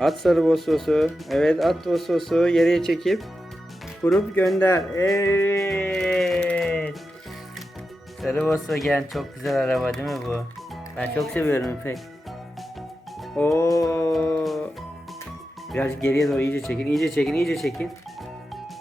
At sarı bososu. Evet at bososu. Yere çekip kurup gönder. Evet. Sarı Volkswagen çok güzel araba değil mi bu? Ben çok seviyorum İpek. Oo. Biraz geriye doğru iyice çekin, iyice çekin, iyice çekin.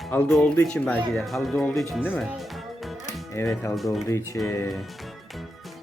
Halıda olduğu için belki de. Halıda olduğu için değil mi? Evet halıda olduğu için.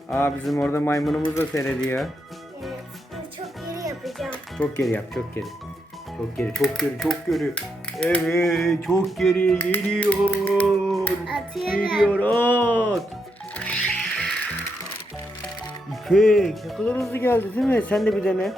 Aa bizim orada maymunumuz da seyrediyor. Çok geri yap, çok geri. Çok geri, çok geri, çok geri. Evet, çok geri geliyor. Atıyorum. Geliyor at. İpek, ne kadar hızlı geldi değil mi? Sen de bir dene.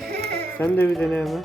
Sen de bir dene hemen.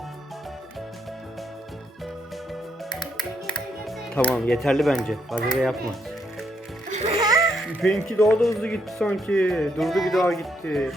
Tamam, yeterli bence. Fazla da yapma. İpek'inki daha da hızlı gitti sanki. Durdu bir daha gitti.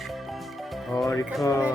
Harika.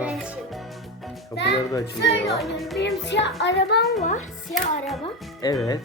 Kapıları da Şöyle açılıyor. oynuyorum. Benim siyah arabam var. Siyah araba. Evet.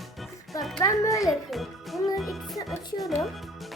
Bak ben böyle yapıyorum. Bunların ikisini açıyorum.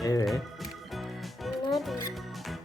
Evet. Nerede?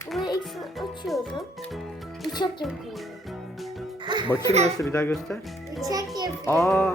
Bunların ikisini açıyorum. Uçak gibi koyuyorum. Bakayım nasıl bir daha göster. Uçak gibi. Aa.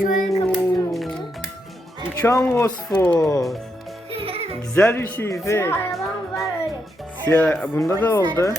Şöyle kapatıyorum. Oo. Uçan fosfor. Güzel bir şey İpek. Siyah arabam var öyle. Siyah, bunda da oldu.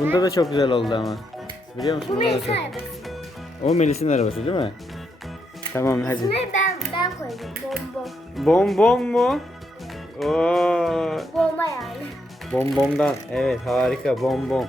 Bunda da çok güzel oldu ama. Biliyor musun? Bu Bunda da Melisa çok. arabası. O Melis'in arabası değil mi? Tamam hadi. İsmini ben, ben koydum. Bombo. Bonbon mu? Oo. Bomba yani. Bonbondan. Evet harika bonbon.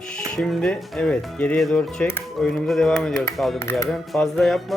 Şimdi evet geriye doğru çek. Oyunumuza devam ediyoruz kaldığımız yerden. Fazla yapma.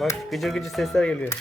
Bak gıcır gıcır sesler geliyor.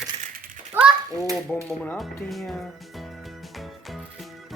Oo bombomu ne yaptın ya?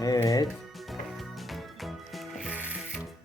Evet.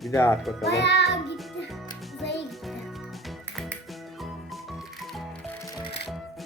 Bir daha at bakalım. Bayağı gitti. Uzaya gitti.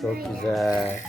Çok güzel.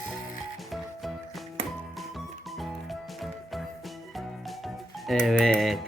Evet.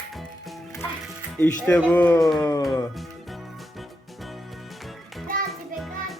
İşte bu.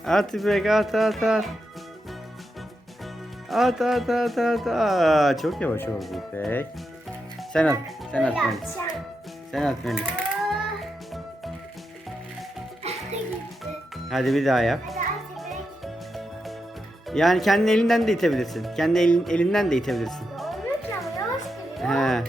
At İpek at at at. At at at at. Aa, çok yavaş oldu İpek. Sen at. Sen at Böyle Melis. Sen at. Ah. Gitti. Hadi bir daha yap. Yani kendi elinden de itebilirsin. Kendi elin, elinden de itebilirsin. Olmuyor ki ama yavaş geliyor. He.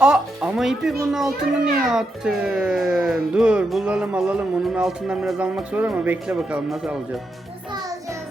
Aa, ama ipi bunun altına niye attın? Dur bulalım alalım. Onun altından biraz almak zor ama bekle bakalım nasıl alacağız. Nasıl alacağız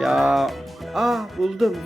ya? Ya. Aa buldum.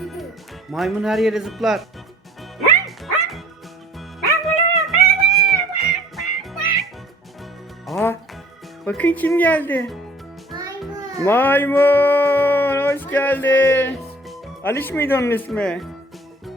Maymun her yere zıplar. Bakın kim geldi. Maymun. Maymun hoş geldin. Aliş miydi onun ismi?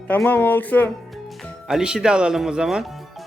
Tamam olsun. Aliş'i de alalım o zaman.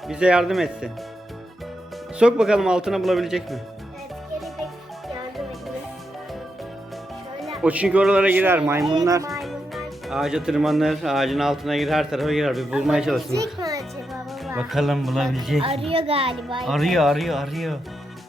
Bize yardım etsin. Sok bakalım altına bulabilecek mi? O çünkü oralara girer maymunlar. Ağaca tırmanır, ağacın altına girer, her tarafa girer. Bir bulmaya çalışsın. Bulabilecek mi acaba baba? Bakalım bulabilecek mi? Arıyor galiba. Arıyor, arıyor, arıyor.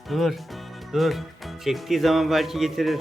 Dur, dur. Çektiği zaman belki getirir.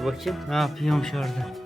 Bir bakayım ne yapıyormuş orada.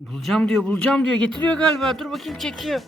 Bulacağım diyor, bulacağım diyor. Getiriyor galiba. Dur bakayım çekiyor.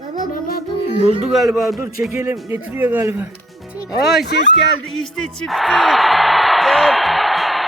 Baba baba bu. Buldu galiba. Dur çekelim. Getiriyor galiba. Çek. Ay ses geldi. İşte çıktı.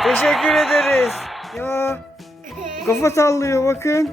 Teşekkür ederiz. Ya kafa sallıyor bakın.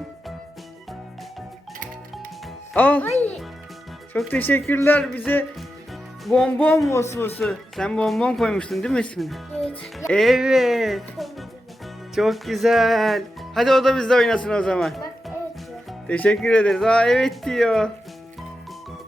Al. Ay. Çok teşekkürler bize bonbon mosmosu. Sen bonbon koymuştun değil mi ismini? Evet. Evet. Çok güzel. Hadi o da bizle oynasın o zaman. Bak evet. Teşekkür ederiz. Aa evet diyor.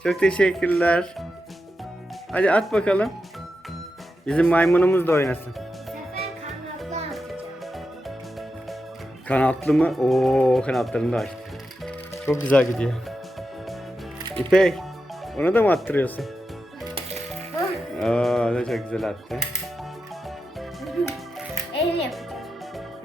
Çok teşekkürler. Hadi at bakalım. Bizim maymunumuz da oynasın. Kanatlı mı? Oo kanatlarını da açtı. Çok güzel gidiyor. İpek, ona da mı attırıyorsun? Aa, ne çok güzel attı. El yapacağım.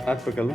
At bakalım.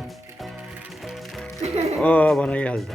Aa bana geldi.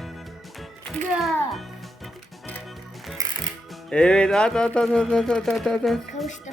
Evet at at at at at at at at. Kavuştu.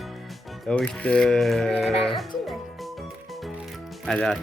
Kavuştu. Ben atayım mı? Hadi at.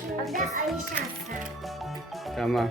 Şimdi ayı şansı. Tamam.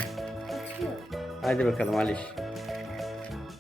Hadi bakalım Aliş.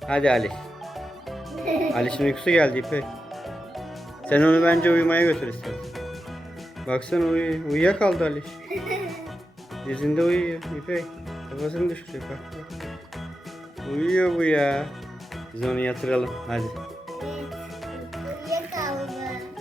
Hadi Aliş. Aliş'in uykusu geldi İpek. Sen onu bence uyumaya götür istersen. Baksana uyu uyuyakaldı Aliş. Yüzünde uyuyor İpek. Kafasını düşürecek bak. Uyuyor bu ya. Biz onu yatıralım hadi. Yakaldı.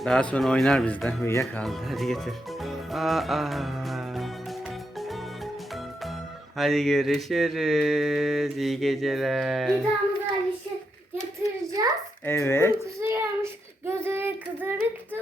Daha sonra oynar bizden. Uyuyakaldı. Hadi getir. Aa. Hadi görüşürüz. İyi geceler. Yatağımızı Aliş'e yatıracağız. Evet. Uykusu gelmiş. Gözleri kızarıktı.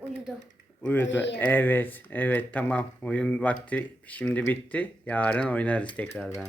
Uyudu. Uyudu. Evet. Evet tamam. Oyun vakti şimdi bitti. Yarın oynarız tekrardan.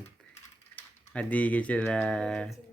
Hadi iyi geceler.